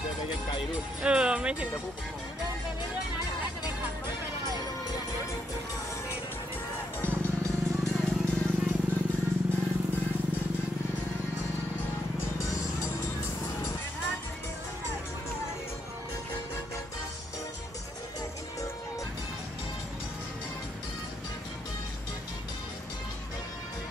เไปไกลๆนู่เออ ไม่ถึง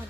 Oh,